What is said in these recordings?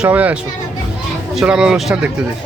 সবাই আসো। চলো আমরা অনুষ্ঠান দেখতে যাই।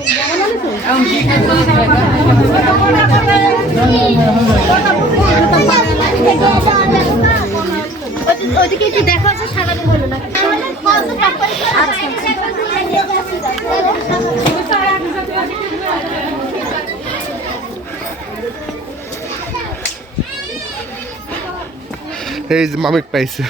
এই যে মামিক পাইছে।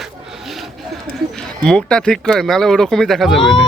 মুখটা ঠিক করে, নাহলে ওরকমই দেখা যাবে। না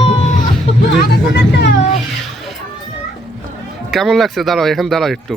কেমন লাগছে? দাঁড়াও এখানে দাঁড়াও একটু।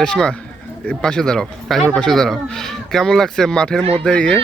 রেশমা পাশে দাঁড়াও কাইমার পাশে দাঁড়াও। কেমন লাগছে মাঠের মধ্যে ইয়ে।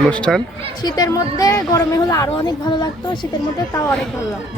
অনুষ্ঠান? শীতের মধ্যে গরমে হলে আরও অনেক ভালো লাগতো শীতের মধ্যে তাও অনেক ভালো লাগতো।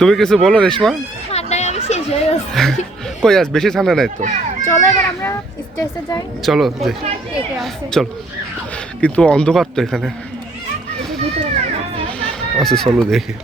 তুমি কিছু বলো রেশমা? ঠান্ডায় আমি শেষ হয়ে যাচ্ছি। কই আজ বেশি ঠান্ডা নাই তো? চলো এবার আমরা স্টেজে যাই। চলো চলো। কিন্তু অন্ধকার তো এখানে। আচ্ছা চলো দেখি।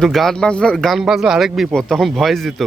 কিন্তু গান বাজনা গান বাজলে আরেক বিপদ তখন ভয়েস দিতে